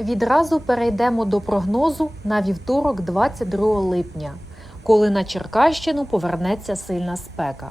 Відразу перейдемо до прогнозу на вівторок, 22 липня, коли на Черкащину повернеться сильна спека.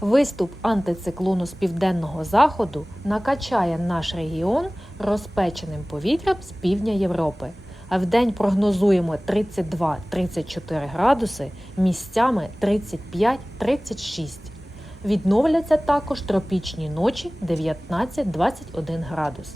Виступ антициклону з південного заходу накачає наш регіон розпеченим повітрям з півдня Європи. А вдень прогнозуємо 32-34 градуси, місцями 35-36. Відновляться також тропічні ночі 19-21 градус.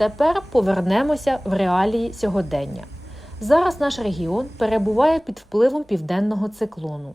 Тепер повернемося в реалії сьогодення. Зараз наш регіон перебуває під впливом південного циклону.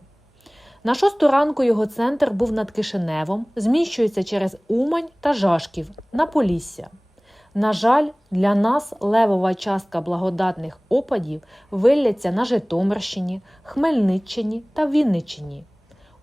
На шосту ранку його центр був над Кишиневом, зміщується через Умань та Жашків на Полісся. На жаль, для нас левова частка благодатних опадів вилляться на Житомирщині, Хмельниччині та Вінниччині.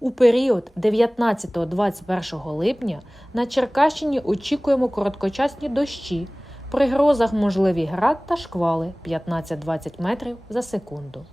У період 19-21 липня на Черкащині очікуємо короткочасні дощі. При грозах можливі град та шквали 15-20 метрів за секунду.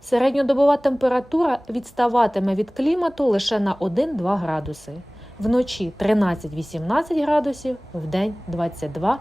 Середньодобова температура відставатиме від клімату лише на 1-2 градуси. Вночі 13-18 градусів, вдень 22-27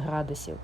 градусів.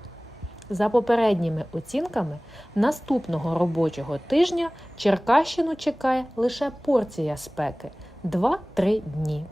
За попередніми оцінками, наступного робочого тижня Черкащину чекає лише порція спеки 2-3 дні.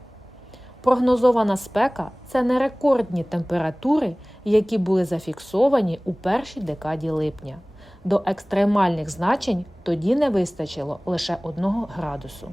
Прогнозована спека це не рекордні температури, які були зафіксовані у першій декаді липня. До екстремальних значень тоді не вистачило лише 1 градусу.